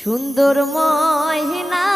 সুন্দর মহিনা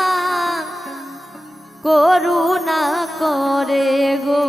করুণা করে গো।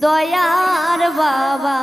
দয়ার বাবা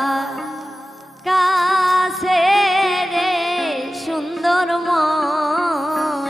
কাছে রে সুন্দর ময়না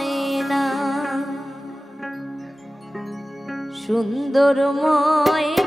সুন্দর মহিনা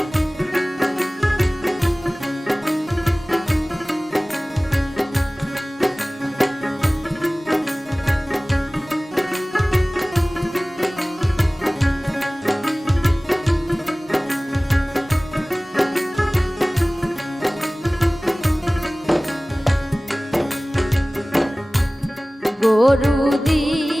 গরু দিয়ে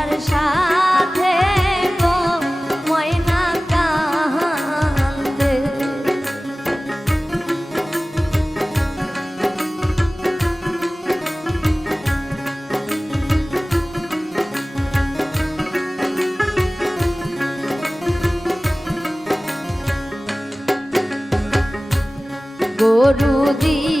গরু দিয়ে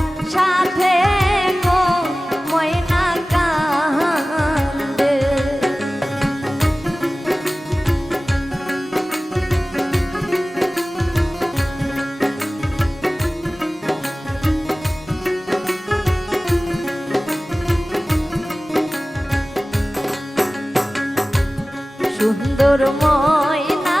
সুন্দর ময়না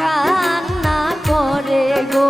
কান্না করে গো।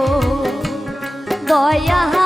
দয়া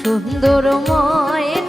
সুন্দর ময়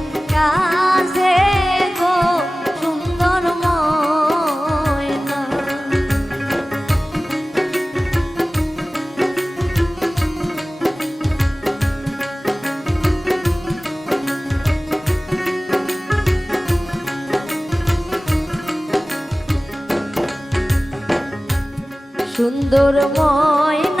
সুন্দর ময়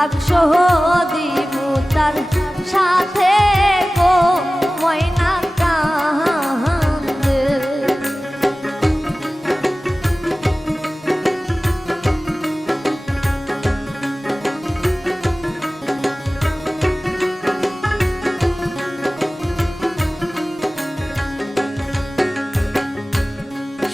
সাক্ষ্য দিব তার সাথে গো ময়না।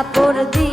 আপর দি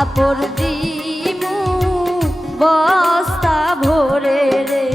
কাপড় দিমু বস্তা ভরে রে।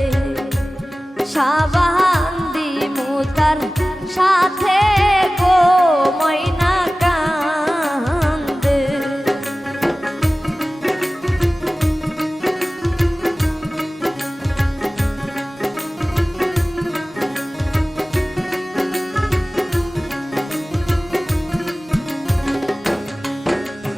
সাবান দিমু তার সাথে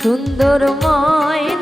সুন্দরময়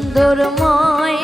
সুন্দরময়